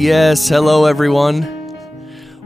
Yes, hello everyone.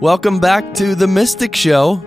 Welcome back to The Mystic Show.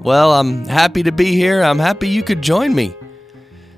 Well, I'm happy to be here. I'm happy you could join me.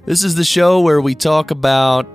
This is the show where we talk about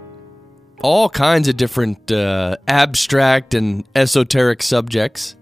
all kinds of different uh, abstract and esoteric subjects,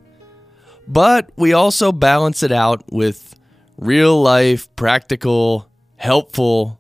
but we also balance it out with real life, practical, helpful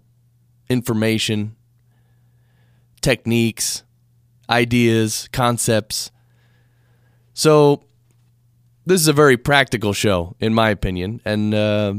information, techniques, ideas, concepts. So, this is a very practical show, in my opinion, and uh,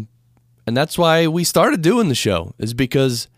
and that's why we started doing the show. Is because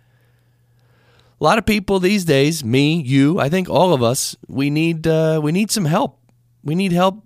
a lot of people these days, me, you, I think all of us, we need uh, we need some help. We need help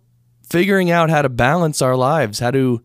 figuring out how to balance our lives, how to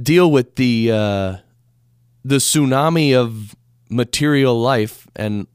deal with the uh, the tsunami of material life and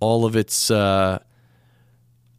all of its uh,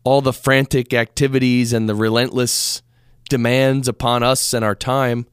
all the frantic activities and the relentless demands upon us and our time.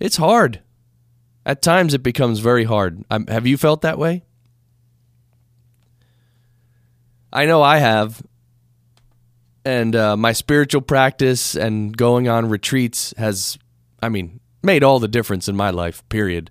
It's hard. At times, it becomes very hard. Um, have you felt that way? I know I have. And uh, my spiritual practice and going on retreats has, I mean, made all the difference in my life, period.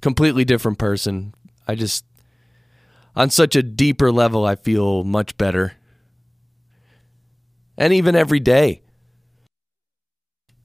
Completely different person. I just, on such a deeper level, I feel much better. And even every day,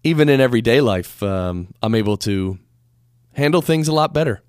even in everyday life, um, I'm able to handle things a lot better.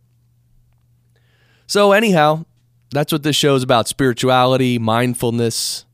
So, anyhow, that's what this show is about spirituality, mindfulness,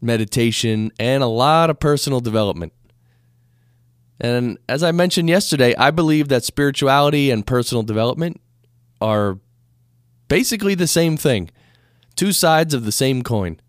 meditation, and a lot of personal development. And as I mentioned yesterday, I believe that spirituality and personal development are basically the same thing, two sides of the same coin.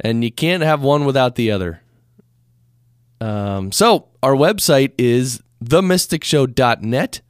And you can't have one without the other. Um, so, our website is themysticshow.net.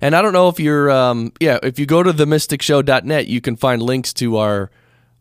And I don't know if you're, um, yeah, if you go to themysticshow.net, you can find links to our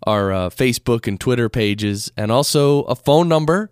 our uh, Facebook and Twitter pages, and also a phone number.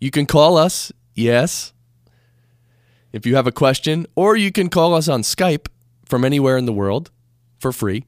You can call us, yes, if you have a question, or you can call us on Skype from anywhere in the world for free.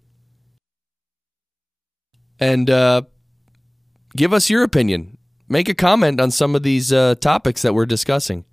And uh, give us your opinion. Make a comment on some of these uh, topics that we're discussing.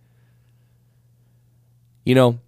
You know,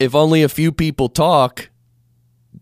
if only a few people talk,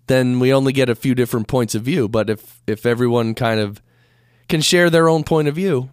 then we only get a few different points of view. But if if everyone kind of can share their own point of view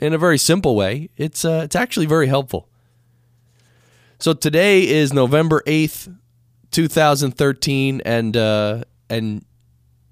in a very simple way, it's uh, it's actually very helpful. So today is November eighth, two thousand thirteen, and uh, and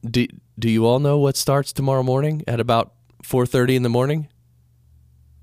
do do you all know what starts tomorrow morning at about four thirty in the morning?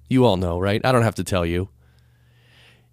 You all know, right? I don't have to tell you.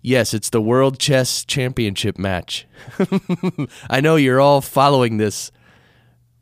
Yes, it's the World Chess Championship match. I know you're all following this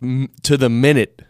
to the minute.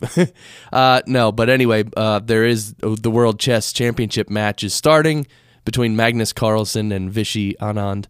uh, no, but anyway, uh, there is uh, the World Chess Championship match is starting between Magnus Carlsen and Vishy Anand.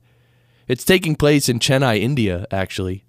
It's taking place in Chennai, India, actually.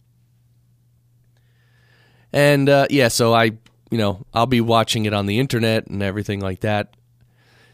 And uh, yeah, so I, you know, I'll be watching it on the internet and everything like that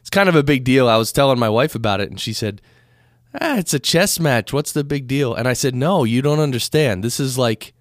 it's kind of a big deal. I was telling my wife about it, and she said, ah, "It's a chess match. What's the big deal?" And I said, "No, you don't understand. This is like,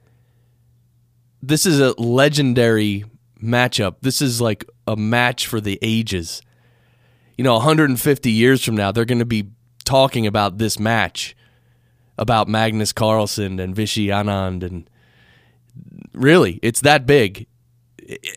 this is a legendary matchup. This is like a match for the ages. You know, 150 years from now, they're going to be talking about this match, about Magnus Carlsen and Vishy Anand, and really, it's that big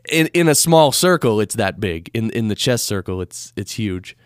in in a small circle, it's that big. In in the chess circle, it's it's huge.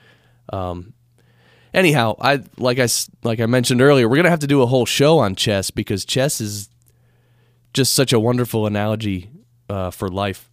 Um, anyhow, I like I like I mentioned earlier, we're gonna have to do a whole show on chess because chess is just such a wonderful analogy uh, for life,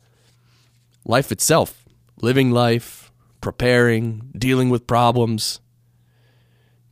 life itself, living life, preparing, dealing with problems,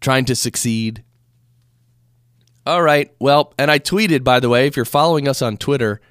trying to succeed. All right, well, and I tweeted by the way, if you're following us on Twitter.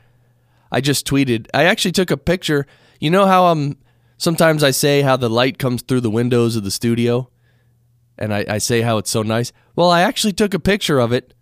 I just tweeted. I actually took a picture. You know how um sometimes I say how the light comes through the windows of the studio, and I, I say how it's so nice. Well, I actually took a picture of it,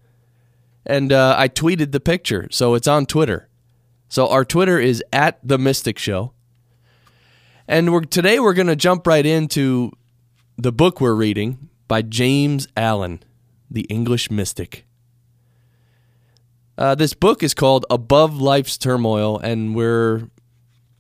and uh, I tweeted the picture, so it's on Twitter. So our Twitter is at the Mystic Show, and we're today we're going to jump right into the book we're reading by James Allen, the English Mystic. Uh, this book is called Above Life's Turmoil, and we're,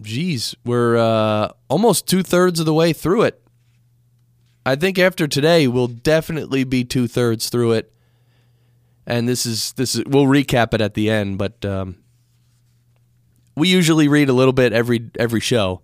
geez, we're uh, almost two thirds of the way through it. I think after today, we'll definitely be two thirds through it. And this is this is we'll recap it at the end, but um, we usually read a little bit every every show,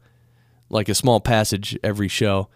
like a small passage every show.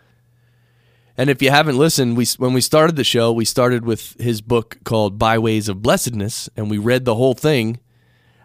And if you haven't listened, we when we started the show, we started with his book called Byways of Blessedness, and we read the whole thing.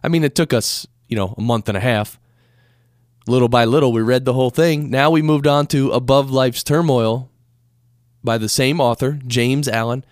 I mean, it took us, you know, a month and a half. Little by little, we read the whole thing. Now we moved on to Above Life's Turmoil by the same author, James Allen,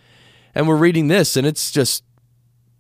and we're reading this, and it's just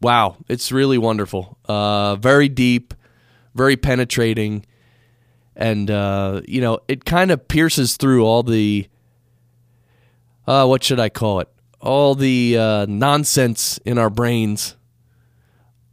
wow, it's really wonderful. Uh, very deep, very penetrating, and uh, you know, it kind of pierces through all the uh, what should I call it? All the uh, nonsense in our brains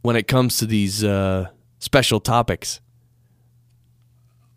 when it comes to these uh, special topics.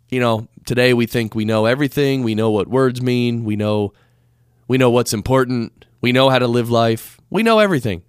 You know, today we think we know everything. We know what words mean. We know we know what's important. We know how to live life. We know everything.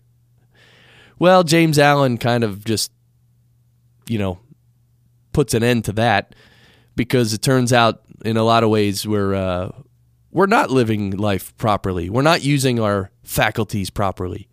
Well, James Allen kind of just, you know, puts an end to that because it turns out in a lot of ways we're uh, we're not living life properly. We're not using our faculties properly.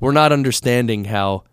We're not understanding how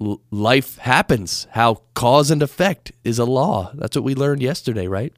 l- life happens, how cause and effect is a law. That's what we learned yesterday, right?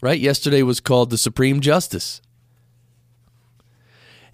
Right? Yesterday was called the Supreme Justice.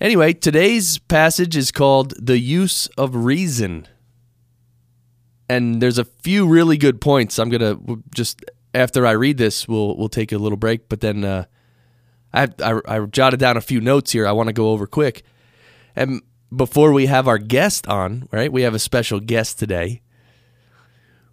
Anyway, today's passage is called The Use of Reason. And there's a few really good points. I'm going to just after I read this, we'll we'll take a little break. But then uh, I, I, I jotted down a few notes here. I want to go over quick. And before we have our guest on, right? We have a special guest today.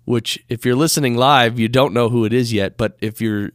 Which, if you're listening live, you don't know who it is yet. But if you're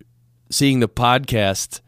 seeing the podcast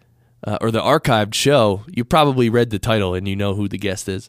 uh, or the archived show, you probably read the title and you know who the guest is.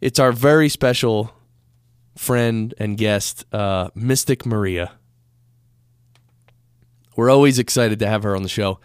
It's our very special friend and guest, uh, Mystic Maria. We're always excited to have her on the show.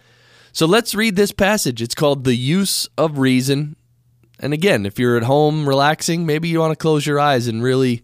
So let's read this passage. It's called The Use of Reason. And again, if you're at home relaxing, maybe you want to close your eyes and really,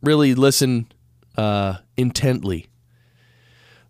really listen uh, intently.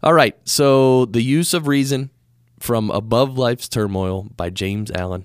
All right, so The Use of Reason from Above Life's Turmoil by James Allen.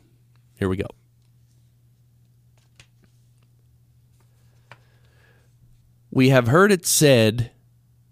Here we go. We have heard it said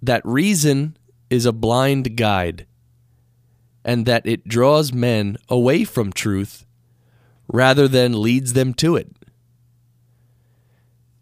that reason is a blind guide, and that it draws men away from truth rather than leads them to it.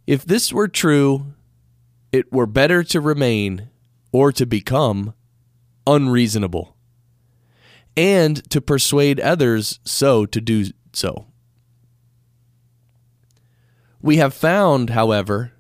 If this were true, it were better to remain or to become unreasonable, and to persuade others so to do so. We have found, however,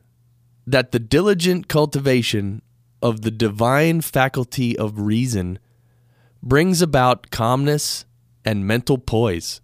that the diligent cultivation of the divine faculty of reason brings about calmness and mental poise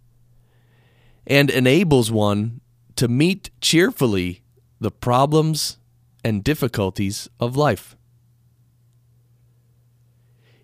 and enables one to meet cheerfully the problems and difficulties of life.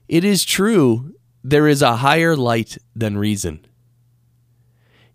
It is true there is a higher light than reason,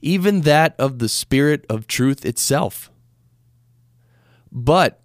even that of the Spirit of truth itself. But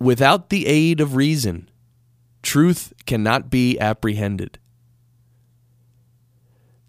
without the aid of reason, truth cannot be apprehended.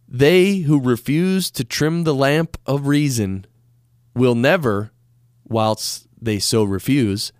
They who refuse to trim the lamp of reason will never, whilst they so refuse,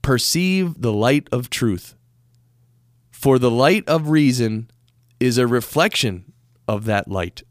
perceive the light of truth. For the light of reason is a reflection of that light.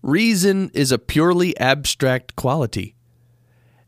Reason is a purely abstract quality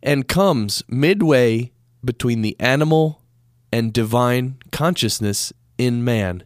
and comes midway between the animal and divine consciousness in man,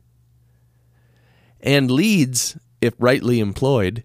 and leads, if rightly employed,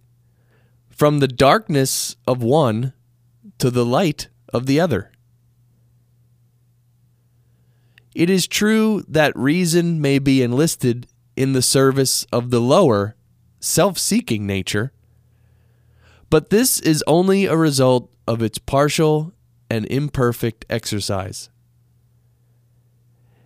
from the darkness of one to the light of the other. It is true that reason may be enlisted in the service of the lower, self seeking nature, but this is only a result of its partial and imperfect exercise.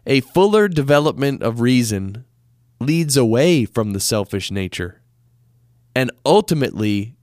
A fuller development of reason leads away from the selfish nature and ultimately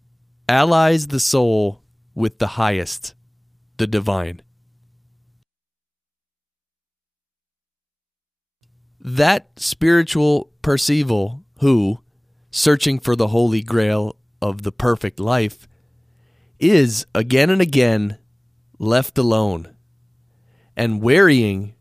allies the soul with the highest, the divine. That spiritual percival who, searching for the holy grail of the perfect life, is again and again left alone and wearying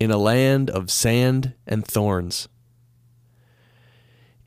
in a land of sand and thorns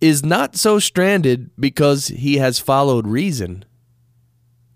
is not so stranded because he has followed reason,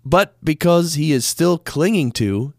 but because he is still clinging to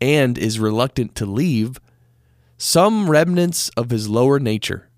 and is reluctant to leave some remnants of his lower nature.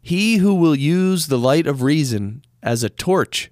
He who will use the light of reason as a torch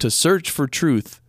to search for truth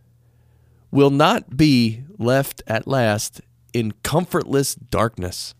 will not be left at last in comfortless darkness.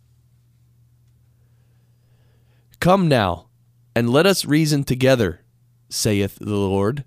Come now, and let us reason together, saith the Lord.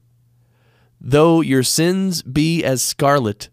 Though your sins be as scarlet,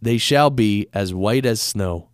they shall be as white as snow.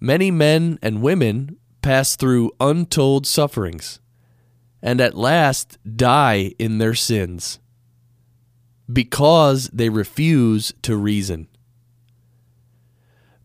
Many men and women pass through untold sufferings, and at last die in their sins because they refuse to reason.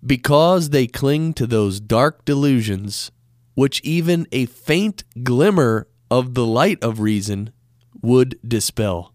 Because they cling to those dark delusions which even a faint glimmer of the light of reason would dispel.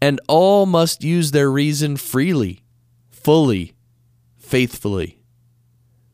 And all must use their reason freely, fully, faithfully,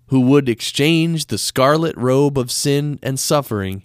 who would exchange the scarlet robe of sin and suffering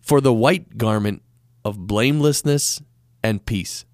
for the white garment of blamelessness and peace.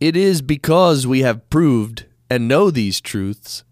It is because we have proved and know these truths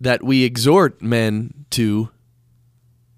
that we exhort men to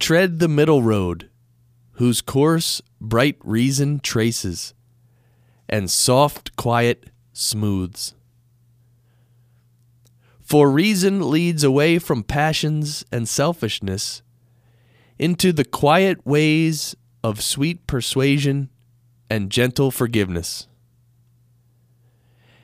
tread the middle road, whose course bright reason traces, and soft quiet smooths. For reason leads away from passions and selfishness into the quiet ways of sweet persuasion and gentle forgiveness.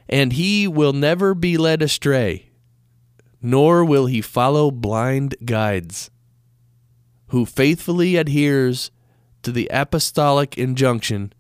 And he will never be led astray, nor will he follow blind guides, who faithfully adheres to the apostolic injunction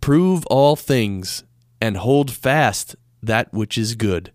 prove all things and hold fast that which is good.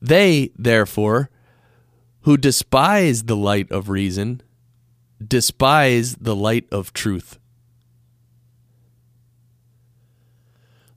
They, therefore, who despise the light of reason, despise the light of truth.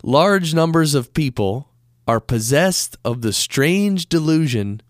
Large numbers of people are possessed of the strange delusion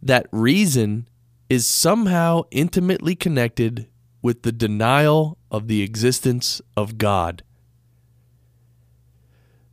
that reason is somehow intimately connected with the denial of the existence of God.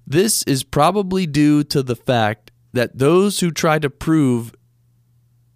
This is probably due to the fact that those who try to prove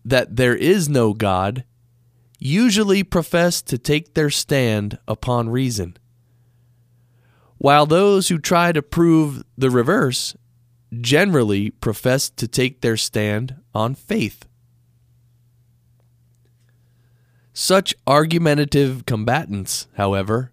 that there is no God usually profess to take their stand upon reason, while those who try to prove the reverse generally profess to take their stand on faith. Such argumentative combatants, however,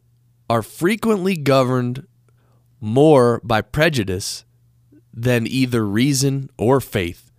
are frequently governed more by prejudice than either reason or faith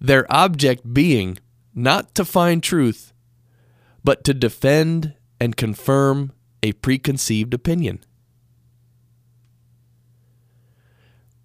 their object being not to find truth, but to defend and confirm a preconceived opinion.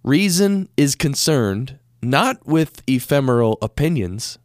Reason is concerned not with ephemeral opinions,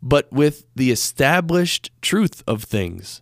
but with the established truth of things.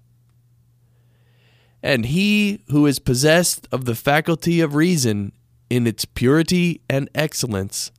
And he who is possessed of the faculty of reason in its purity and excellence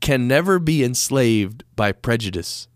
can never be enslaved by prejudice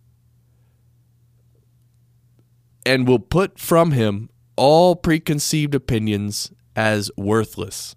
and will put from him all preconceived opinions as worthless.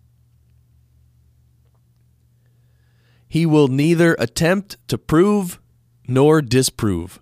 He will neither attempt to prove nor disprove,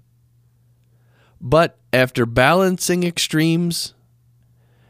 but after balancing extremes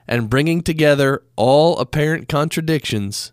and bringing together all apparent contradictions,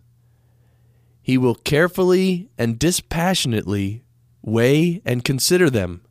he will carefully and dispassionately weigh and consider them,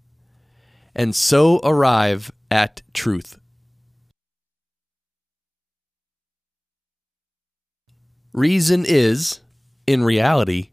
and so arrive at truth. Reason is, in reality,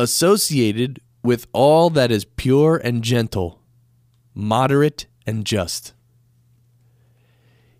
associated with all that is pure and gentle, moderate and just.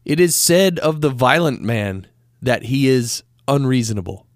It is said of the violent man that he is unreasonable,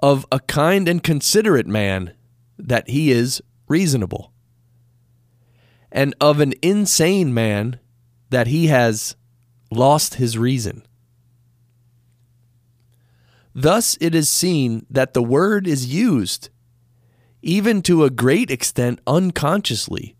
of a kind and considerate man that he is reasonable, and of an insane man that he has lost his reason. Thus, it is seen that the word is used, even to a great extent unconsciously,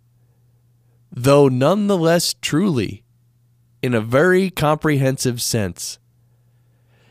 though none the less truly, in a very comprehensive sense.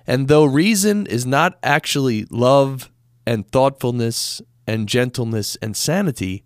And though reason is not actually love and thoughtfulness and gentleness and sanity,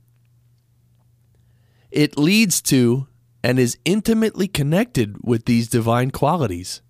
it leads to and is intimately connected with these divine qualities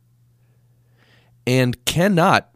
and cannot,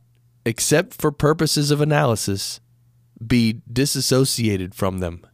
except for purposes of analysis, be disassociated from them.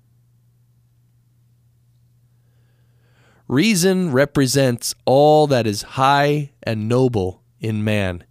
Reason represents all that is high and noble in man.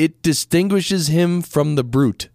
It distinguishes him from the brute,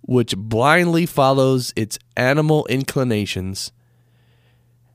which blindly follows its animal inclinations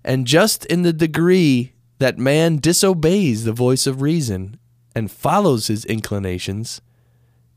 and just in the degree that man disobeys the voice of reason and follows his inclinations,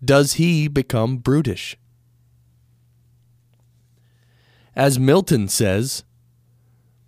does he become brutish. As Milton says,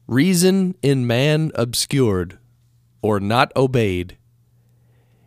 reason in man obscured or not obeyed,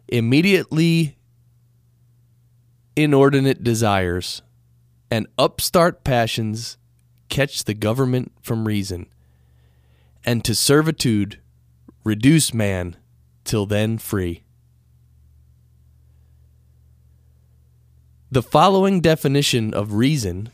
immediately inordinate desires and upstart passions catch the government from reason and to servitude reduce man till then free. The following definition of reason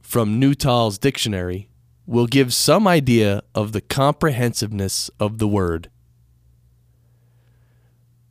from Nuttall's dictionary will give some idea of the comprehensiveness of the word.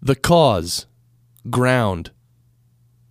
The cause, ground,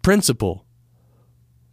principle,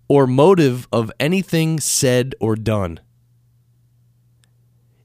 or motive of anything said or done.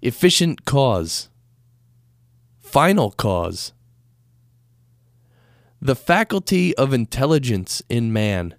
Efficient cause, final cause, the faculty of intelligence in man,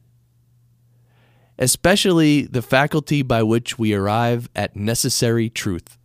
especially the faculty by which we arrive at necessary truth.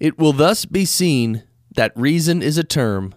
It will thus be seen that reason is a term,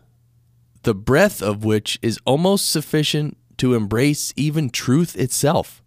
the breadth of which is almost sufficient to embrace even truth itself.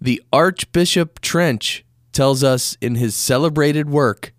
The Archbishop Trench tells us in his celebrated work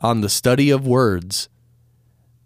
on the study of words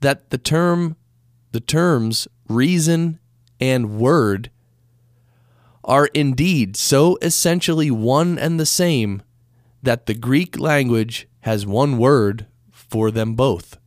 that the term the terms reason and word are indeed so essentially one and the same that the Greek language has one word for them both.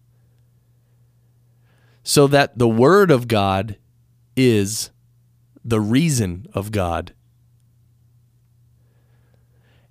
So that the Word of God is the reason of God.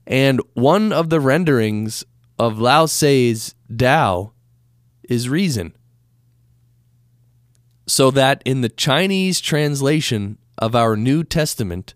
And one of the renderings of Lao Tse's Tao is reason. So that in the Chinese translation of our New Testament,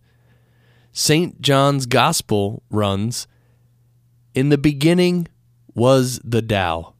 St. John's Gospel runs In the beginning was the Tao.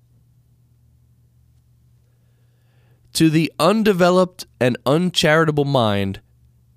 To the undeveloped and uncharitable mind,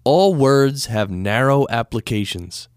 all words have narrow applications.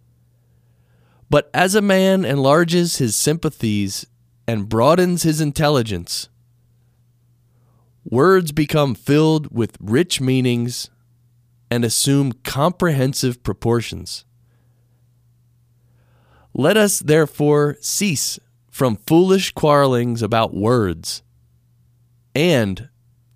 But as a man enlarges his sympathies and broadens his intelligence, words become filled with rich meanings and assume comprehensive proportions. Let us therefore cease from foolish quarrelings about words, and,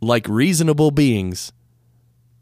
like reasonable beings,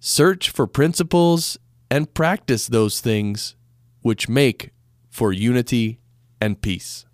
search for principles and practice those things which make for unity and peace.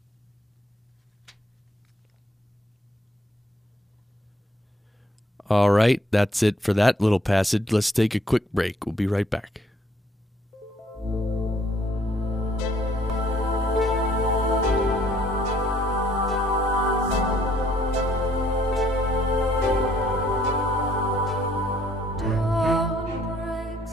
All right, that's it for that little passage. Let's take a quick break. We'll be right back.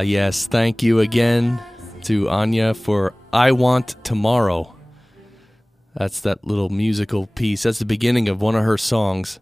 Ah, yes. Thank you again to Enya for I Want Tomorrow. That's that little musical piece. That's the beginning of one of her songs.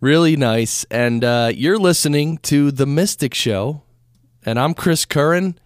Really nice. And uh, you're listening to The Mystic Show. And I'm Chris Curran.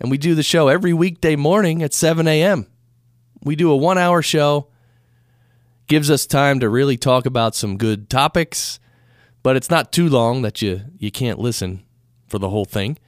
And we do the show every weekday morning at 7 a.m. We do a one hour show. Gives us time to really talk about some good topics, but it's not too long that you, you can't listen for the whole thing.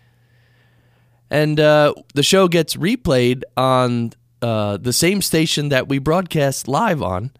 And uh, the show gets replayed on uh, the same station that we broadcast live on,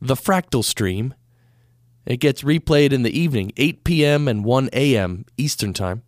the Fractal Stream. It gets replayed in the evening, 8 p.m. and 1 a.m. Eastern Time.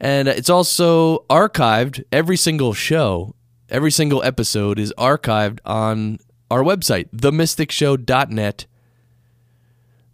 And it's also archived. Every single show, every single episode is archived on our website, themysticshow.net.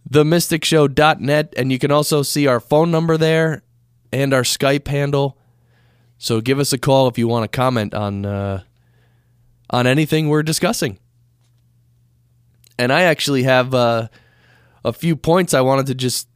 Themysticshow.net. And you can also see our phone number there and our Skype handle. So give us a call if you want to comment on uh, on anything we're discussing. And I actually have uh, a few points I wanted to just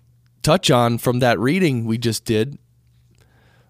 touch on from that reading we just did.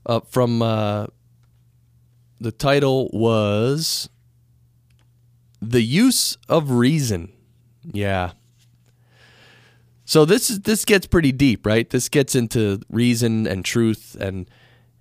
Uh, from uh, the title was "The Use of Reason." Yeah. So this is this gets pretty deep, right? This gets into reason and truth and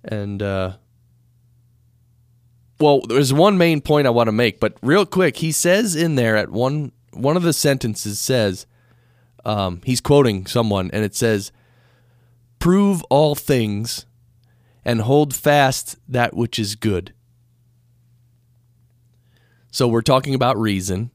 and uh, well, there's one main point I want to make, but real quick, he says in there at one one of the sentences says, um, he's quoting someone, and it says, "Prove all things, and hold fast that which is good." So we're talking about reason,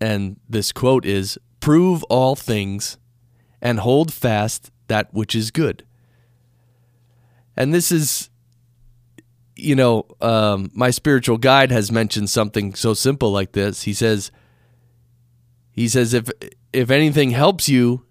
and this quote is, "Prove all things, and hold fast that which is good." And this is you know, um, my spiritual guide has mentioned something so simple like this. He says, he says, if if anything helps you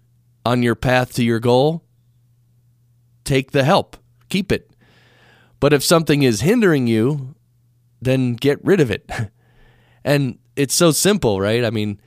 on your path to your goal, take the help, keep it. But if something is hindering you, then get rid of it. and it's so simple, right? I mean,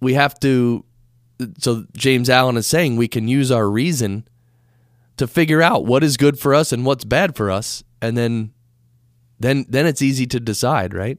we have to. So James Allen is saying we can use our reason to figure out what is good for us and what's bad for us and then then then it's easy to decide, right?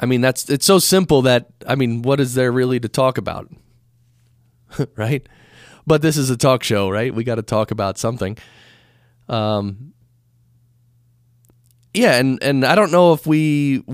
I mean, that's it's so simple that I mean, what is there really to talk about? right? But this is a talk show, right? We got to talk about something. Um Yeah, and and I don't know if we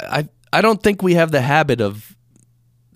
I I don't think we have the habit of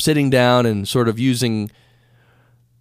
sitting down and sort of using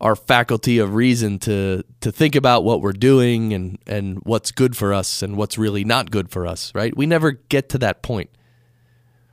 our faculty of reason to to think about what we're doing and and what's good for us and what's really not good for us, right? We never get to that point.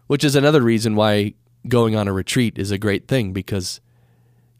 Which is another reason why going on a retreat is a great thing because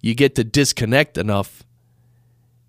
you get to disconnect enough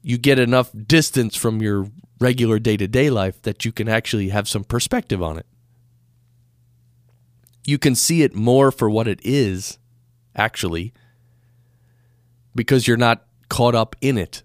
you get enough distance from your regular day-to-day life that you can actually have some perspective on it. You can see it more for what it is actually because you're not caught up in it.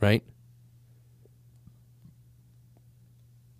Right?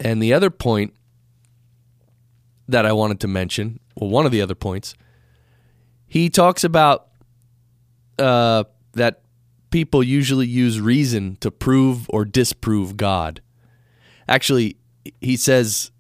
And the other point that I wanted to mention, well, one of the other points, he talks about uh, that people usually use reason to prove or disprove God. Actually, he says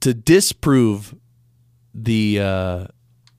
to disprove the uh,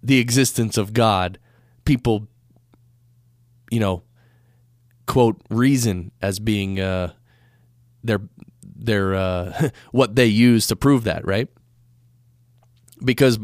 the existence of God, people you know, quote reason as being uh, their their uh, what they use to prove that, right? Because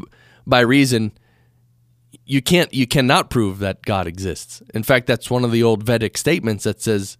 by reason, you can't you cannot prove that God exists. In fact, that's one of the old Vedic statements that says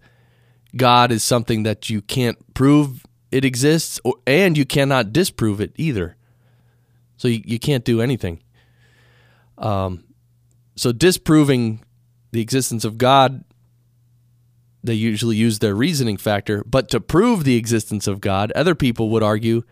God is something that you can't prove it exists, or, and you cannot disprove it either. So you, you can't do anything. Um, so disproving the existence of God, they usually use their reasoning factor. But to prove the existence of God, other people would argue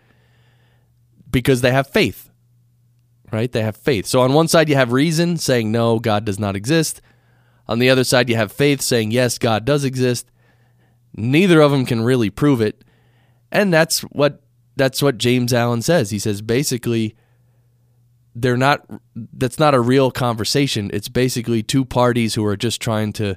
because they have faith, right? They have faith. So on one side, you have reason saying, no, God does not exist. On the other side, you have faith saying, yes, God does exist. Neither of them can really prove it. And that's what that's what James Allen says. He says basically they're not that's not a real conversation it's basically two parties who are just trying to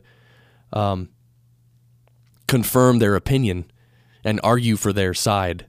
um, confirm their opinion and argue for their side,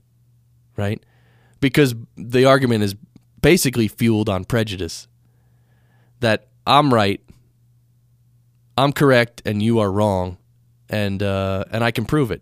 right? Because the argument is basically fueled on prejudice that I'm right, I'm correct, and you are wrong, and uh, and I can prove it.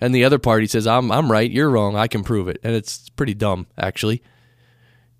And the other party says I'm I'm right, you're wrong, I can prove it, and it's pretty dumb actually.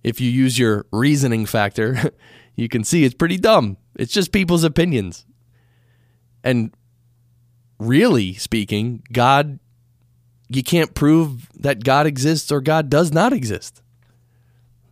If you use your reasoning factor, you can see it's pretty dumb. It's just people's opinions. And really speaking, God, you can't prove that God exists or God does not exist.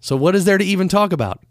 So, what is there to even talk about?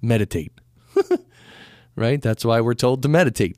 Meditate. right? That's why we're told to meditate.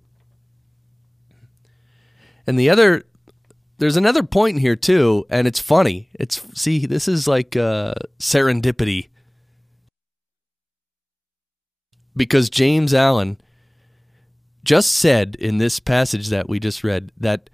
And the other, there's another point here too, and it's funny. It's, see, this is like uh, serendipity. Because James Allen just said in this passage that we just read that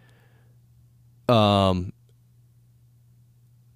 um,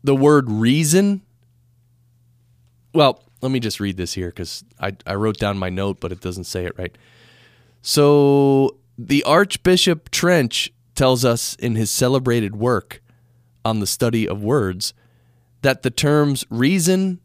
the word reason. Well, let me just read this here because I, I wrote down my note, but it doesn't say it right. So the Archbishop Trench tells us in his celebrated work on the study of words that the terms reason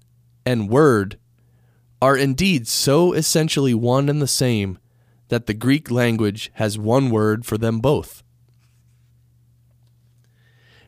and word are indeed so essentially one and the same that the Greek language has one word for them both.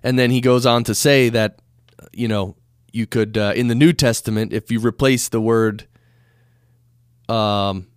And then he goes on to say that, you know, you could, uh, in the New Testament, if you replace the word, um,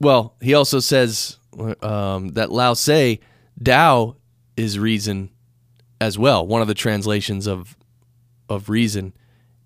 well, he also says um, that Lao Tse, Tao is reason as well. One of the translations of of reason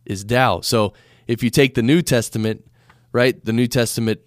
is Tao. So if you take the New Testament, right, the New Testament,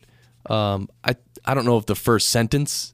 um, I I don't know if the first sentence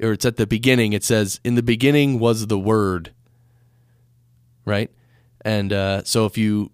or it's at the beginning. It says, "In the beginning was the Word." Right, and uh, so if you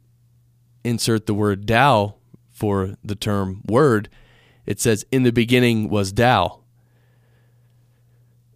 insert the word Tao for the term word, it says, "In the beginning was Tao."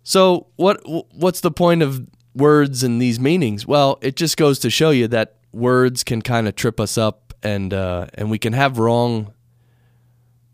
So what what's the point of words and these meanings? Well, it just goes to show you that words can kind of trip us up, and uh, and we can have wrong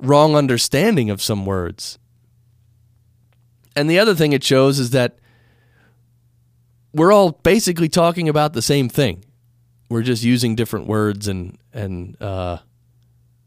wrong understanding of some words. And the other thing it shows is that we're all basically talking about the same thing. We're just using different words and and uh,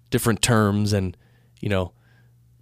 different terms, and you know,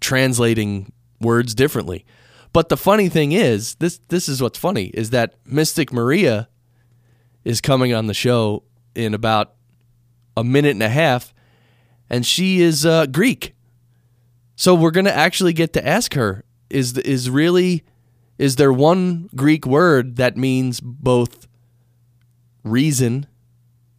translating words differently. But the funny thing is, this this is what's funny is that Mystic Maria is coming on the show in about a minute and a half, and she is uh, Greek. So we're to actually get to ask her is is really is there one Greek word that means both reason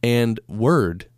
and word?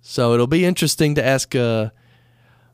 So it'll be interesting to ask uh,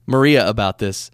Maria about this.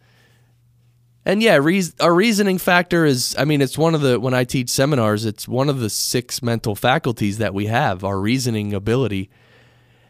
And yeah, re- our reasoning factor is I mean, it's one of the when I teach seminars, it's one of the six mental faculties that we have, our reasoning ability.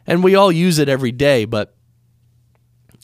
And we all use it every day, but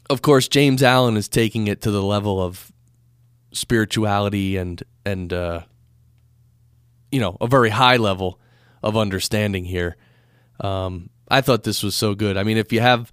of course, James Allen is taking it to the level of spirituality and and uh, you know a very high level of understanding here. Um, I thought this was so good. I mean, if you have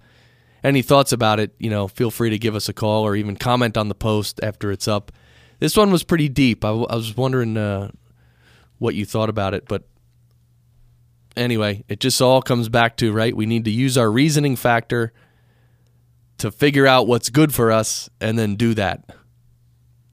any thoughts about it, you know, feel free to give us a call or even comment on the post after it's up. This one was pretty deep. I, was wondering uh, what you thought about it, but anyway, it just all comes back to right. We need to use our reasoning factor to figure out what's good for us and then do that.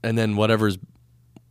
And then whatever's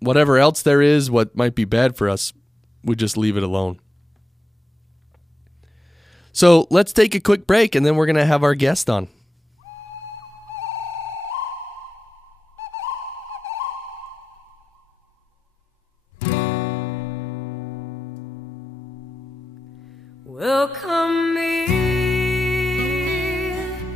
whatever else there is, what might be bad for us, we just leave it alone. So let's take a quick break and then we're going to have our guest on.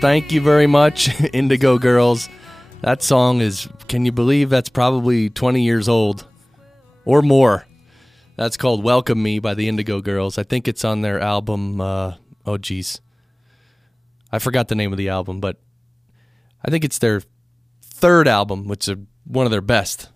Thank you very much, Indigo Girls. That song is, can you believe that's probably 20 years old or more? That's called Welcome Me by the Indigo Girls. I think it's on their album, uh, oh, geez. I forgot the name of the album, but I think it's their third album, which is one of their best.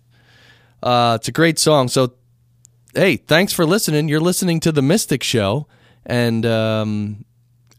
Uh, it's a great song. So, hey, thanks for listening. You're listening to The Mystic Show. And um,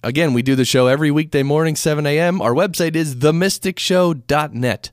again, we do the show every weekday morning, 7 a.m. Our website is themysticshow.net.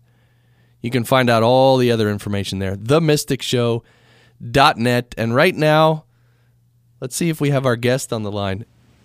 You can find out all the other information there. Themysticshow.net. And right now, let's see if we have our guest on the line.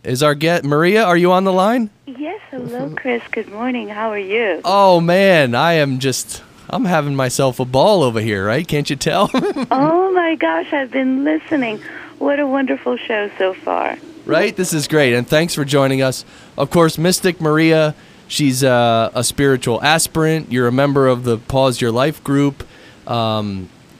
Is our guest Maria? Are you on the line? Yes, hello, Chris. Good morning. How are you? Oh man, I am just I'm having myself a ball over here, right? Can't you tell? oh my gosh, I've been listening. What a wonderful show so far. Right? This is great, and thanks for joining us. Of course, Mystic Maria, she's uh, a spiritual aspirant. You're a member of the Pause Your Life group. Um,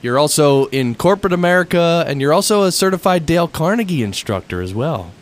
you're also in corporate America, and you're also a certified Dale Carnegie instructor as well.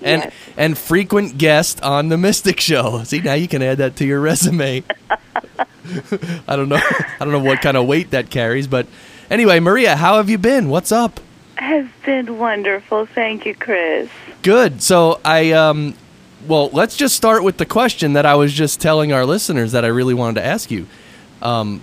And Yes. and frequent guest on the Mystic Show. See, now you can add that to your resume. I don't know. I don't know what kind of weight that carries, but anyway, Maria, how have you been? What's up? Has been wonderful. Thank you, Chris. Good. So I um well, let's just start with the question that I was just telling our listeners that I really wanted to ask you. Um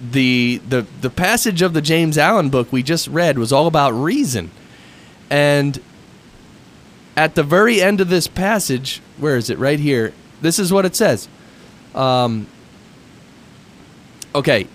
the the the passage of the James Allen book we just read was all about reason. And at the very end of this passage, where is it? Right here. This is what it says. Um Okay.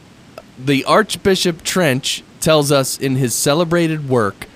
The Archbishop Trench tells us in his celebrated work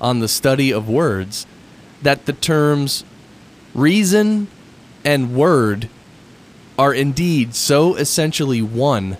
on the study of words that the terms reason and word are indeed so essentially one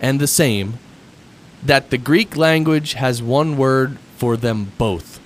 and the same that the Greek language has one word for them both.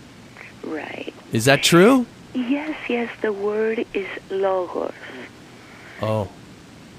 Right. Is that true? Yes, yes, the word is logos. Oh,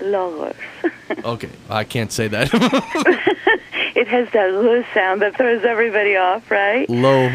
Logos. okay. I can't say that. has that l sound that throws everybody off, right? Low.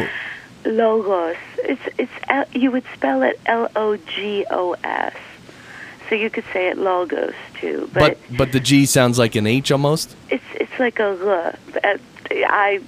Logos. It's it's you would spell it L O G O S. So you could say it logos too, But but the G sounds like an H almost. It's it's like a l. Uh, I.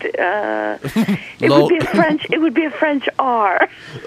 Uh, it Lo- would be a French. It would be a French R.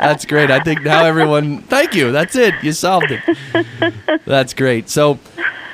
That's great. I think now everyone. Thank you. That's it. You solved it. That's great. So,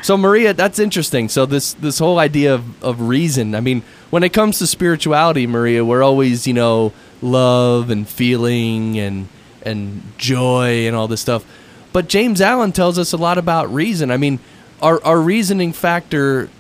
so Maria, that's interesting. So this this whole idea of, of reason. I mean, when it comes to spirituality, Maria, we're always you know love and feeling and and joy and all this stuff. But James Allen tells us a lot about reason. I mean, our our reasoning factor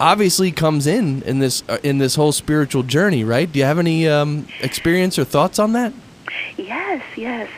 obviously comes in in this uh, in this whole spiritual journey, right? Do you have any um, experience or thoughts on that? Yes, yes.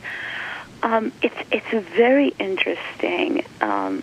Um, it's it's very interesting um,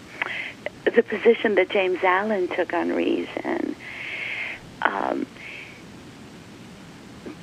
the position that James Allen took on reason, um,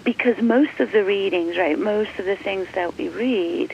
because most of the readings, right, most of the things that we read,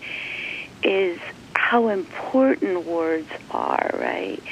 is how important words are, right?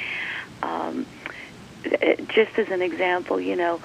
Um, eh, just as an example, you know,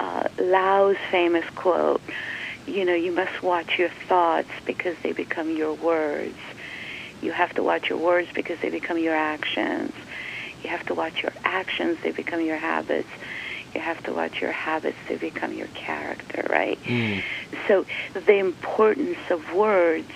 uh, Lao's famous quote you know, you must watch your thoughts because they become your words. You have to watch your words because they become your actions. You have to watch your actions, they become your habits. You have to watch your habits, they become your character, right? So the importance of words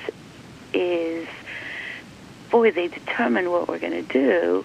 is, boy, they determine what we're going to do.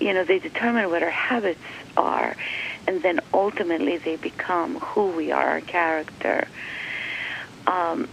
You know, they determine what our habits are. And then ultimately they become who we are, our character. Um,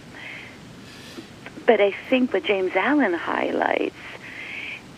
but I think what James Allen highlights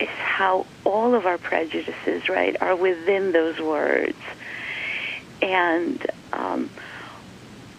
is how all of our prejudices, right, are within those words. And um,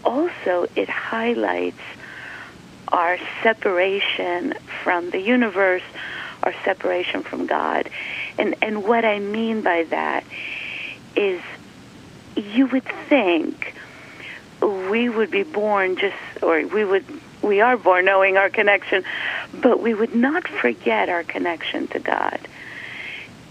also, it highlights our separation from the universe, our separation from God. And, and what I mean by that is you would think we would be born just, or we would, we are born knowing our connection, but we would not forget our connection to God.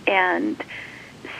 And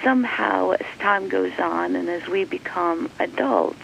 somehow, as time goes on and as we become adults,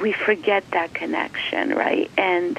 we forget that connection, right? And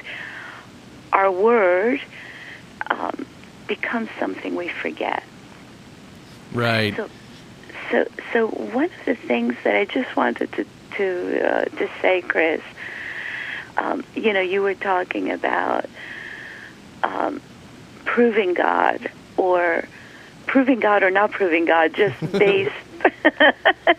our word um, becomes something we forget. Right. So, so, so one of the things that I just wanted to to uh, to say, Chris, um, you know, you were talking about um, proving God or proving God or not proving God, just based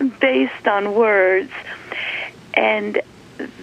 based on words. And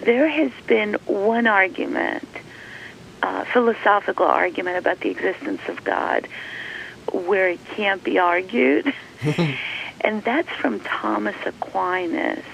there has been one argument, uh, philosophical argument about the existence of God, where it can't be argued, and that's from Thomas Aquinas,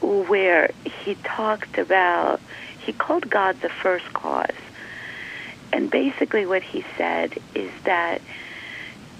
where he talked about he called God the first cause. And basically, what he said is that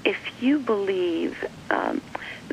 if you believe um,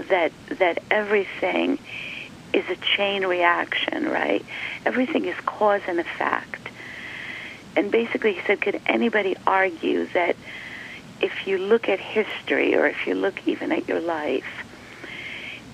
that that everything is a chain reaction, right? Everything is cause and effect. And basically, he said, could anybody argue that if you look at history or if you look even at your life,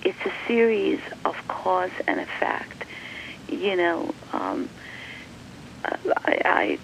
it's a series of cause and effect. You know, um, I, I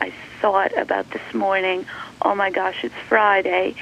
I thought about this morning. Oh my gosh, it's Friday,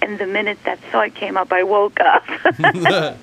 and the minute that thought came up, I woke up. the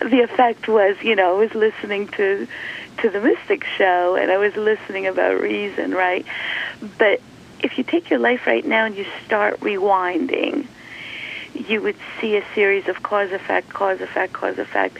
effect was, you know, I was listening to to the Mystic Show, and I was listening about reason, right? But if you take your life right now and you start rewinding, you would see a series of cause effect, cause effect, cause effect.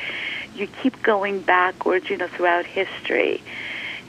You keep going backwards, you know, throughout history,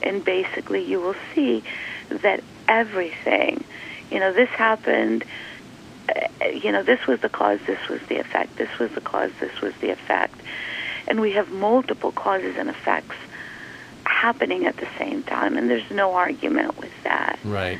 and basically you will see that everything, you know, this happened. uh, You know, this was the cause, this was the effect, this was the cause, this was the effect. And we have multiple causes and effects happening at the same time, and there's no argument with that. Right.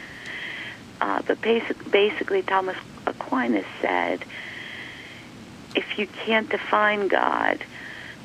Uh, but basic, basically, Thomas Aquinas said, if you can't define God,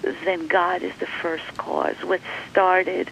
then God is the first cause. What started,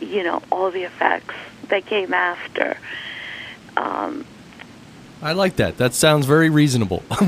you know, all the effects that came after. Um, I like that. That sounds very reasonable.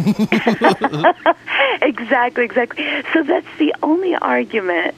exactly, exactly. So that's the only argument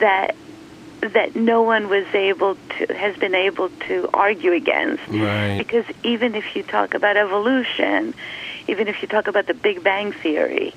that that no one was able to has been able to argue against. Right. Because even if you talk about evolution, even if you talk about the Big Bang theory,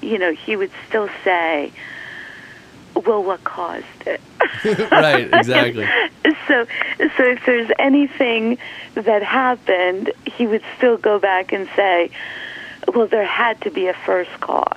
you know, he would still say, "Well, what caused it?" right, exactly. so so if there's anything that happened, he would still go back and say, well, there had to be a first cause.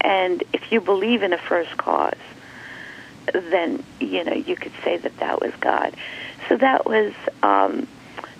And if you believe in a first cause, then you know you could say that that was God. So that was um,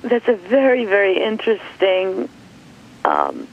that's a very very interesting um,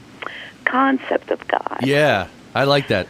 concept of God. Yeah, I like that.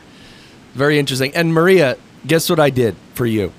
Very interesting. And Maria, guess what I did for you?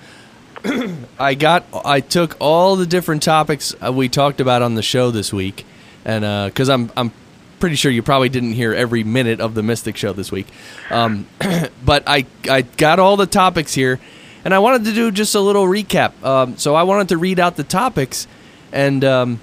I got I took all the different topics uh, we talked about on the show this week, and because I'm I'm pretty sure you probably didn't hear every minute of the Mystic Show this week, um, but I I got all the topics here, and I wanted to do just a little recap. Um, so I wanted to read out the topics, and um,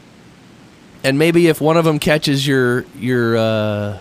and maybe if one of them catches your your uh,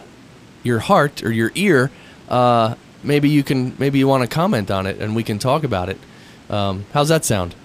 your heart or your ear, uh, maybe you can maybe you want to comment on it, and we can talk about it. Um, how's that sound?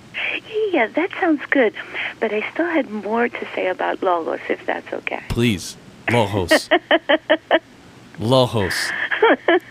Yeah, that sounds good. But I still had more to say about logos, if that's okay. Please, Logos. Logos.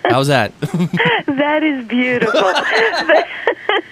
How's that? that is beautiful. but,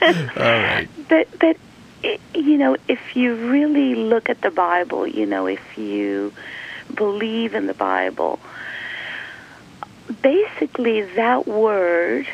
All right. but but you know, if you really look at the Bible, you know, if you believe in the Bible, basically that word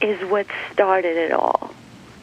is what started it all,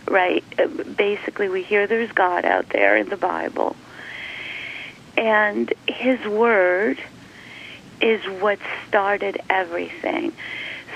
right? Uh, Basically, we hear there's God out there in the Bible, and His word is what started everything.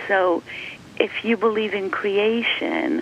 So, if you believe in creation,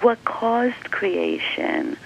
what caused creation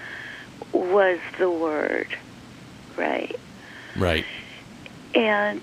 was the word, right? Right. And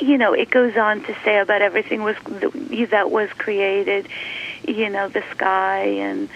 you know, it goes on to say about everything was that was created, you know, the sky and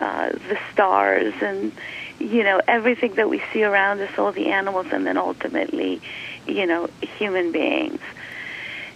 uh, the stars and you know everything that we see around us, all the animals, and then ultimately, you know, human beings.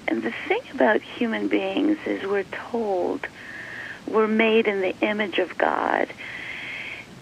And the thing about human beings is we're told we're made in the image of God.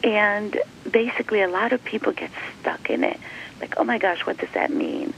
And basically, a lot of people get stuck in it. Like, oh my gosh, what does that mean?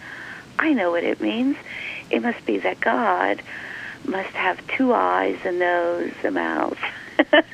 I know what it means. It must be that God must have two eyes, a nose, a mouth.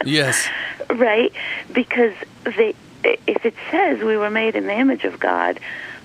Yes. right? Because they, if it says we were made in the image of God,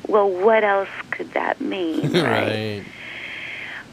well, what else could that mean? right.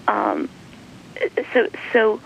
Um, so, so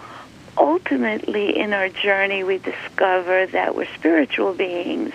ultimately, in our journey, we discover that we're spiritual beings,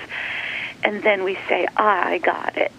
and then we say, "Ah, I got it."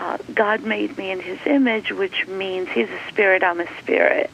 Uh, God made me in His image, which means He's a spirit. I'm a spirit.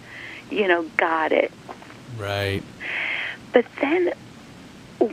You know, got it. Right. But then,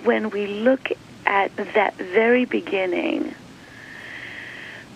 when we look at that very beginning,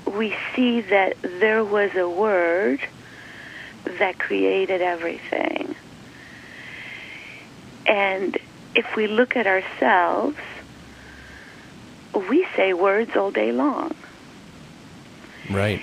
we see that there was a word that created everything. And if we look at ourselves, we say words all day long. Right.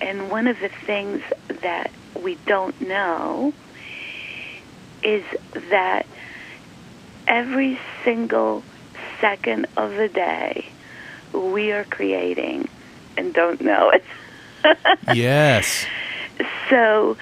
And one of the things that we don't know is that every single second of the day we are creating and don't know it. Yes. So,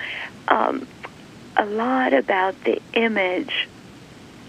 um, a lot about the image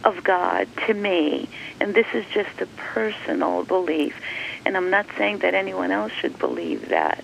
of God to me, and this is just a personal belief, and I'm not saying that anyone else should believe that.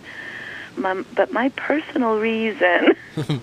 My, but my personal reason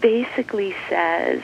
basically says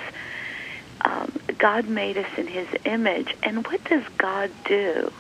um, God made us in His image, and what does God do?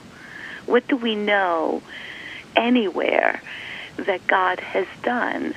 What do we know anywhere that God has done?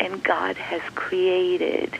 and God has created.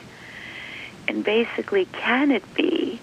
And basically, can it be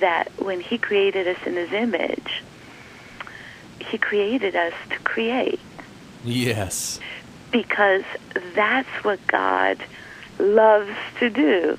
that when He created us in His image, He created us to create? Yes. Because that's what God loves to do.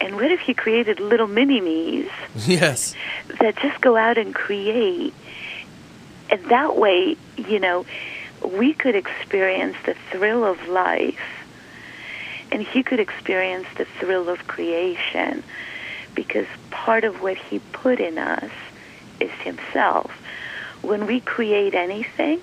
And what if He created little mini me's Yes. that just go out and create? And that way, you know, we could experience the thrill of life and he could experience the thrill of creation because part of what he put in us is himself. When we create anything,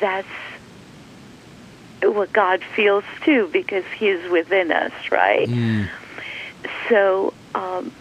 that's what God feels too because he's within us, right? Mm. So um,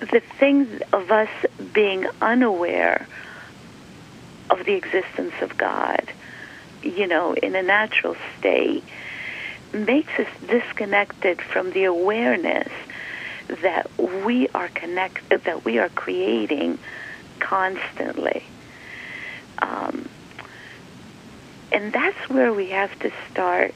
the thing of us being unaware of the existence of God, you know, in a natural state, makes us disconnected from the awareness that we are connected, that we are creating constantly. Um, and that's where we have to start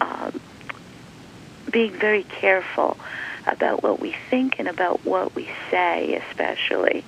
um, being very careful about what we think and about what we say, especially.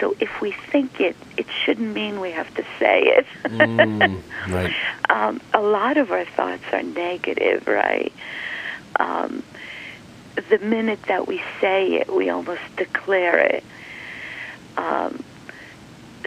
So if we think it, it shouldn't mean we have to say it. Mm. Right. um, a lot of our thoughts are negative, right? Um, the minute that we say it, we almost declare it. Um,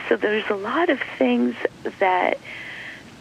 so there's a lot of things that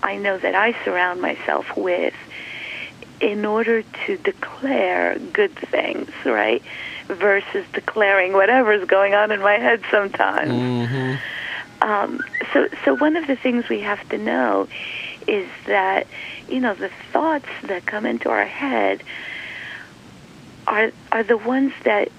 I know that I surround myself with in order to declare good things, right? Versus declaring whatever's going on in my head sometimes. hmm Um, so, so one of the things we have to know is that you know the thoughts that come into our head are are the ones that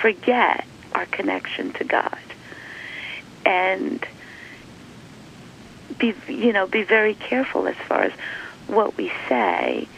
forget our connection to God, and be you know be very careful as far as what we say.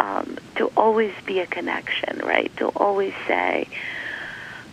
Um, to always be a connection, right? To always say,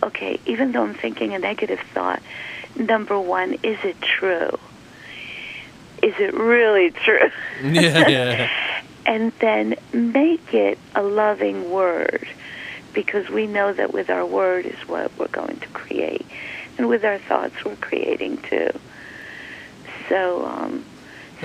okay, even though I'm thinking a negative thought, number one, is it true? Is it really true? Yeah, yeah. and then make it a loving word because we know that with our word is what we're going to create. And with our thoughts, we're creating too. So, um,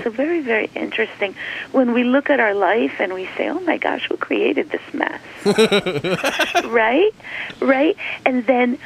so very, very interesting. When we look at our life and we say, oh my gosh, who created this mess? right? Right? And then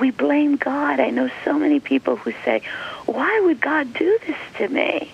we blame God. I know so many people who say, why would God do this to me?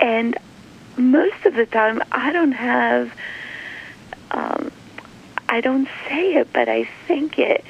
and most of the time I don't have um, I don't say it, but I think it.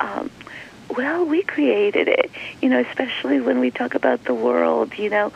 Um, well, we created it, you know, especially when we talk about the world, you know.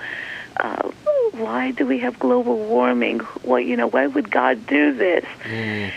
Uh, why do we have global warming? What, you know, why would God do this?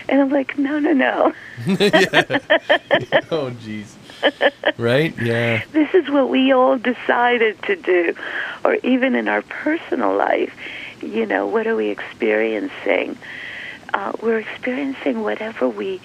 And I'm like, no, no, no. oh, jeez. right? Yeah. this is what we all decided to do. Or even in our personal life, you know, what are we experiencing? Uh, we're experiencing whatever we,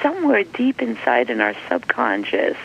somewhere deep inside in our subconscious,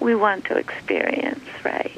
we want to experience, right?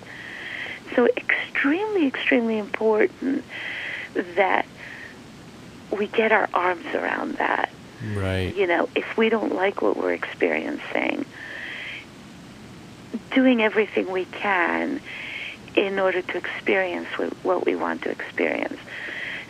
So, extremely, extremely important that we get our arms around that. Right. You know, if we don't like what we're experiencing, doing everything we can in order to experience what, what we want to experience.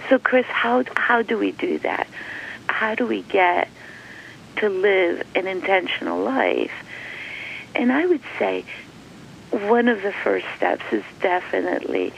So, Chris, how how do we do that? How do we get to live an intentional life? And I would say one of the first steps is definitely,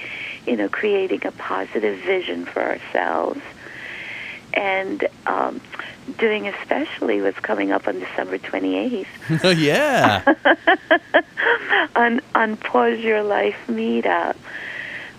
you know, creating a positive vision for ourselves, and um, doing especially what's coming up on December twenty eighth Oh, yeah. on on Pause Your Life meetup,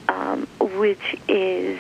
um, which is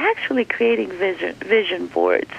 actually creating vision vision boards.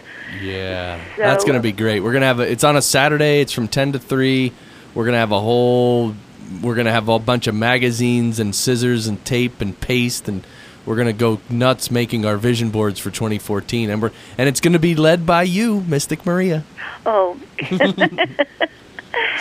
Yeah. So- That's going to be uh, great. We're going to have a, it's on a Saturday. It's from 10 to 3. We're going to have a whole, we're going to have a bunch of magazines and scissors and tape and paste and we're going to go nuts making our vision boards for 2014 and we're and it's going to be led by you mystic maria Oh,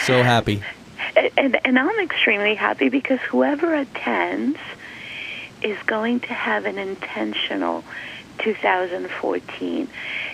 so happy and and I'm extremely happy because whoever attends is going to have an intentional 2014.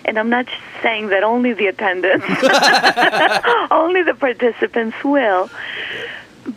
And I'm not saying that only the attendants, only the participants will.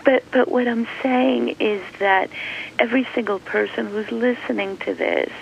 But but what I'm saying is that every single person who's listening to this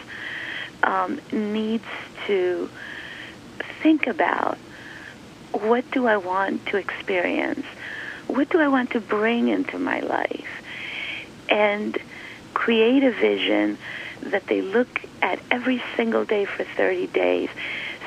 um, needs to think about what do I want to experience? What do I want to bring into my life? And create a vision that they look at every single day for 30 days.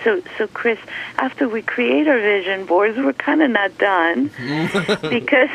So, so Chris, after we create our vision boards, we're kind of not done because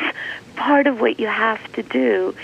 part of what you have to do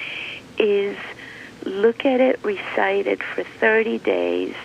is look at it, recite it for 30 days.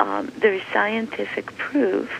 Um, there's scientific proof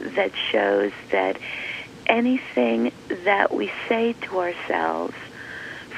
that shows that anything that we say to ourselves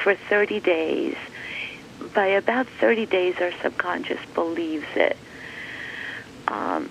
for 30 days, by about 30 days, our subconscious believes it. Um,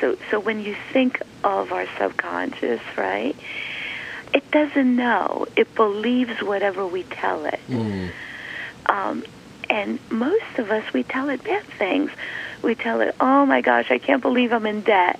so, so when you think of our subconscious, right, it doesn't know. It believes whatever we tell it. Um, and most of us, we tell it bad things. We tell it, oh my gosh, I can't believe I'm in debt.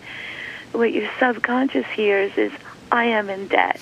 What your subconscious hears is, I am in debt.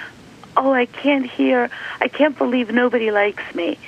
oh, I can't hear, I can't believe nobody likes me.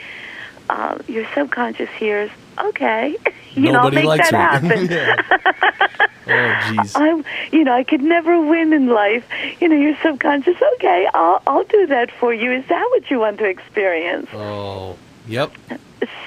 Uh, your subconscious hears, okay, you Nobody know, I'll make that happen. Oh jeez I'm, you know, I could never win in life. You know, your subconscious, okay, I'll, I'll do that for you. Is that what you want to experience? oh yep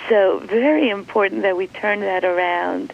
So, very important that we turn that around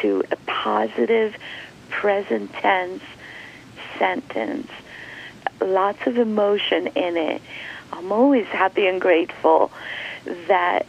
to a positive, present tense sentence. Lots of emotion in it. I'm always happy and grateful that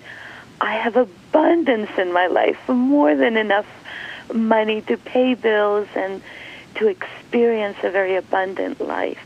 I have abundance in my life, more than enough money to pay bills and to experience a very abundant life.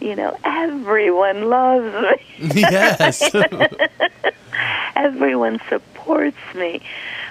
You know, everyone loves me. yes Everyone supports me.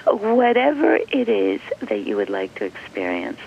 Whatever it is that you would like to experience,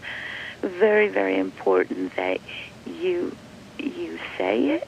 very, very important that you you say it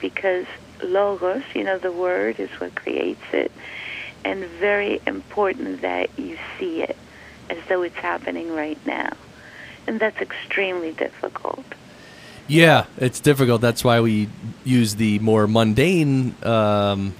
because logos, you know, the word is what creates it, and very important that you see it as though it's happening right now. And that's extremely difficult. Yeah, it's difficult. That's why we use the more mundane um,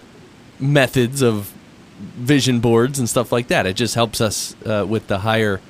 methods of vision boards and stuff like that. It just helps us uh, with the higher,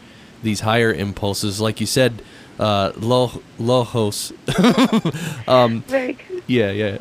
these higher impulses, like you said, uh, lo- logos. um, Very good. yeah, yeah.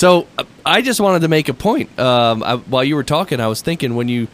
So uh, I just wanted to make a point. Um, I, while you were talking, I was thinking when you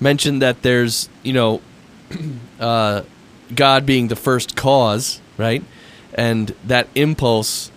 mentioned that there's you know uh, God being the first cause, right? And that impulse,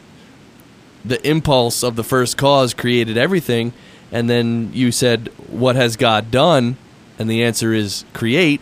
the impulse of the first cause created everything. And then you said, What has God done? And the answer is create.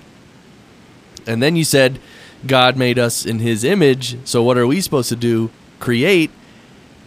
And then you said, God made us in his image. So what are we supposed to do? Create.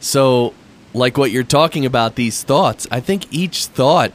So, like what you're talking about, these thoughts, I think each thought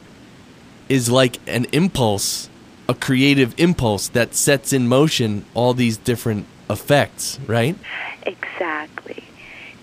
is like an impulse, a creative impulse that sets in motion all these different effects, right? Exactly.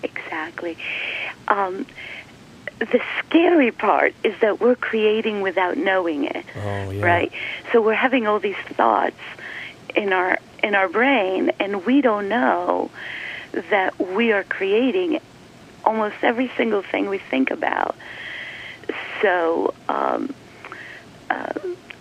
Exactly. Um, the scary part is that we're creating without knowing it. Oh, yeah. Right? So we're having all these thoughts in our in our brain and we don't know that we are creating almost every single thing we think about. So um, uh,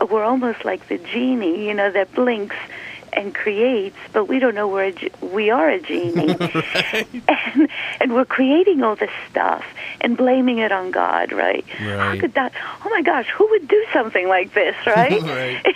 we're almost like the genie, you know, that blinks and creates, but we don't know we're ge- we are a genie, and and we're creating all this stuff and blaming it on God, right? How could that? Oh my gosh, who would do something like this, right?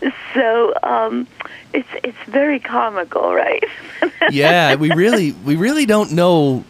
so um, it's it's very comical, right? yeah, we really we really don't know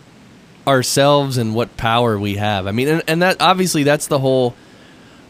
ourselves and what power we have. I mean, and, and that obviously that's the whole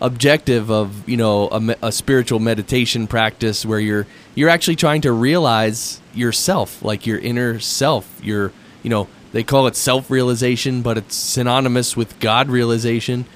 objective of you know a, a spiritual meditation practice where you're you're actually trying to realize yourself, like your inner self. Your you know they call it self realization, but it's synonymous with God realization.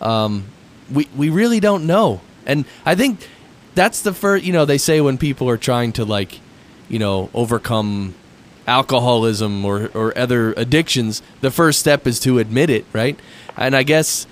Um, we we really don't know, and I think that's the first. You know, they say when people are trying to like, you know, overcome alcoholism or or other addictions, the first step is to admit it, right? And I guess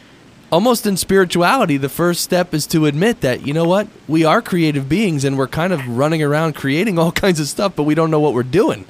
almost in spirituality, the first step is to admit that you know what we are creative beings and we're kind of running around creating all kinds of stuff, but we don't know what we're doing.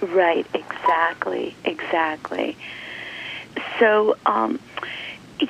Right, exactly, exactly. So, um,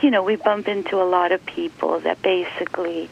you know, we bump into a lot of people that basically,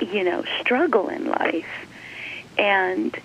you know, struggle in life. And,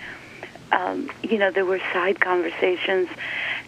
um, you know, there were side conversations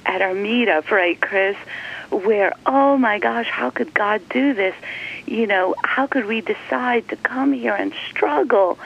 at our meetup, right, Chris, where, oh my gosh, how could God do this? You know, how could we decide to come here and struggle?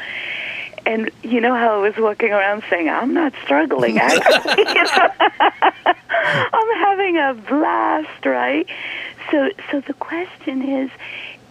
And you know how I was walking around saying, I'm not struggling, actually. I'm having a blast, right? So, so the question is,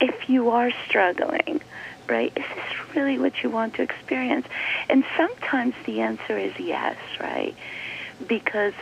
if you are struggling, right, is this really what you want to experience? And sometimes the answer is yes, right? Because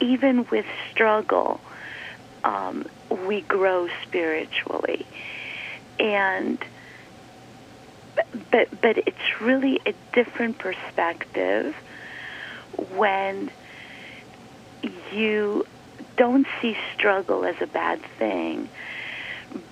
even with struggle, um, we grow spiritually, and but but it's really a different perspective when you don't see struggle as a bad thing,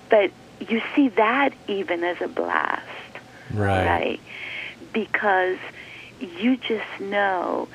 but you see that even as a blast, right? Right. Because you just know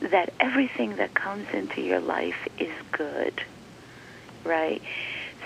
that everything that comes into your life is good, right?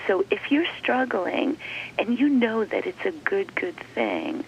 So if you're struggling and you know that it's a good, good thing,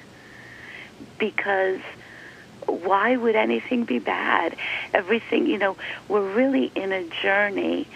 because why would anything be bad? Everything, you know, we're really in a journey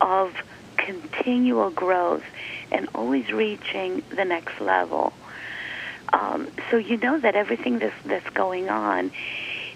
of continual growth and always reaching the next level. Um, so you know that everything that's, that's going on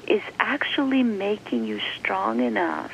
is actually making you strong enough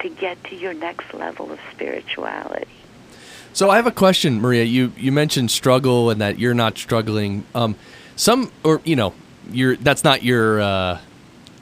to get to your next level of spirituality. So I have a question, Maria. You you mentioned struggle and that you're not struggling. Um, some or you know, you're that's not your uh,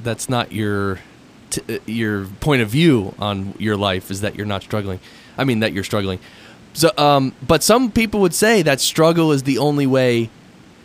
that's not your t- uh, your point of view on your life is that you're not struggling. I mean that you're struggling. So, um, but some people would say that struggle is the only way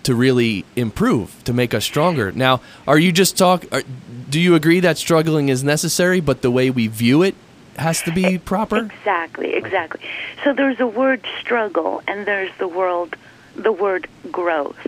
to really improve, to make us stronger. Now, are you just talk? Are, do you agree that struggling is necessary, but the way we view it has to be proper? Exactly, exactly. So there's a word struggle and there's the world the word growth,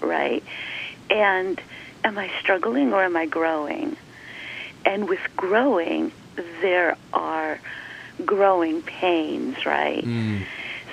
right? And am I struggling or am I growing? And with growing, there are growing pains, right?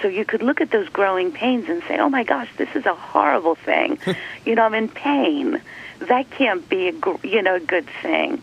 So you could look at those growing pains and say, "Oh my gosh, this is a horrible thing." you know, I'm in pain. That can't be a gr- you know a good thing.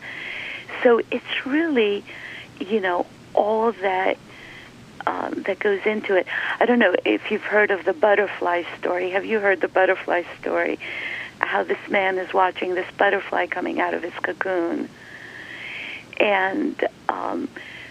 So it's really, you know, all that um, that goes into it. I don't know if you've heard of the butterfly story. Have you heard the butterfly story? How this man is watching this butterfly coming out of his cocoon, and um,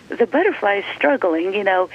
the butterfly is struggling. You know,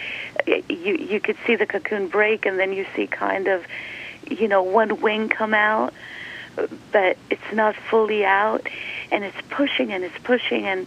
you you could see the cocoon break, and then you see kind of, you know, one wing come out, but it's not fully out, and it's pushing and it's pushing, and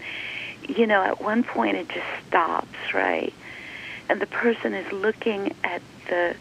you know, at one point it just stops, right? And the person is looking at the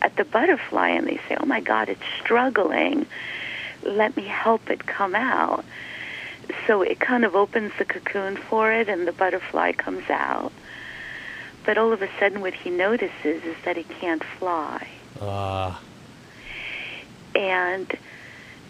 at the butterfly, and they say, "Oh my God, it's struggling. Let me help it come out." So it kind of opens the cocoon for it and the butterfly comes out. But all of a sudden what he notices is that he can't fly. Ah, And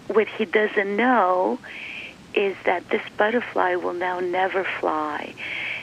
what he doesn't know is that this butterfly will now never fly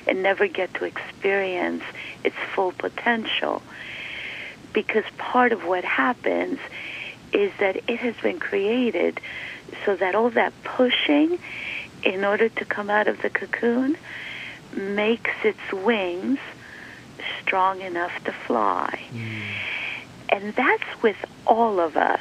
and never get to experience its full potential. Because part of what happens is that it has been created so that all that pushing in order to come out of the cocoon makes its wings strong enough to fly. And that's with all of us.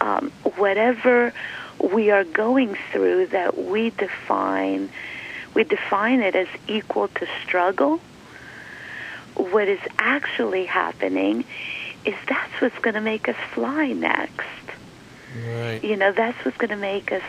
Um, whatever we are going through that we define, we define it as equal to struggle. What is actually happening is that's what's going to make us fly next. right. You know, that's what's going to make us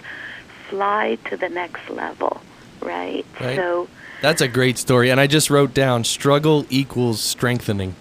fly to the next level, right? Right. So, That's a great story. And I just wrote down struggle equals strengthening.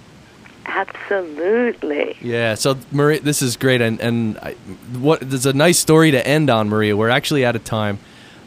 absolutely. Yeah. So Maria, this is great, and and I, what there's a nice story to end on, Maria. We're actually out of time.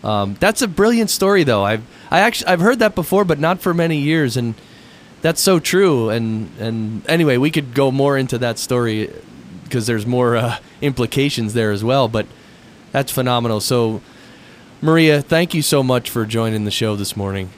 Um, that's a brilliant story, though. I've I actually I've heard that before, but not for many years, and that's so true. And and anyway, we could go more into that story because there's more uh, implications there as well. But that's phenomenal. So, Maria, thank you so much for joining the show this morning.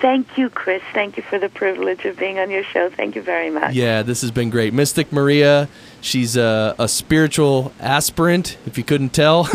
Thank you, Chris. Thank you for the privilege of being on your show. Thank you very much. Yeah, this has been great. Mystic Maria, she's a, a spiritual aspirant, if you couldn't tell,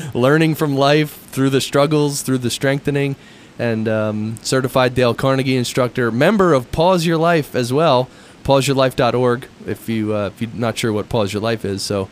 learning from life through the struggles, through the strengthening, and um, certified Dale Carnegie instructor, member of Pause Your Life as well, pauseyourlife.org, if, you, uh, if you're not sure what Pause Your Life is. So,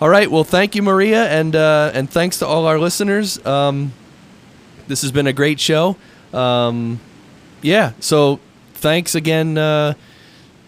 all right, well, thank you, Maria, and, uh, and thanks to all our listeners. Um, this has been a great show. Um, yeah, so thanks again. Uh,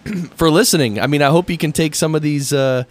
for listening. I mean, I hope you can take some of these uh,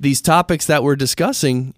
these topics that we're discussing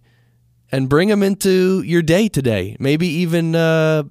and bring them into your day today. Maybe even uh,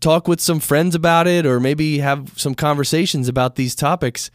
talk with some friends about it, or maybe have some conversations about these topics,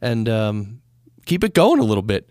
and um, keep it going a little bit.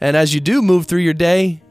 And as you do move through your day,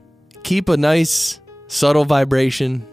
keep a nice subtle vibration,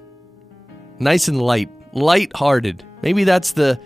nice and light, light-hearted. Maybe that's the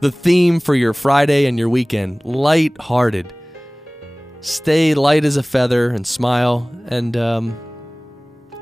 the theme for your Friday and your weekend light-hearted. Stay light as a feather and smile. And um,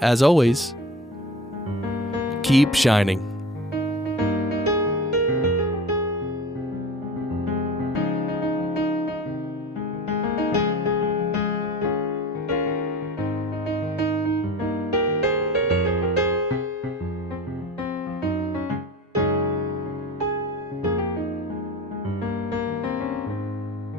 as always, keep shining.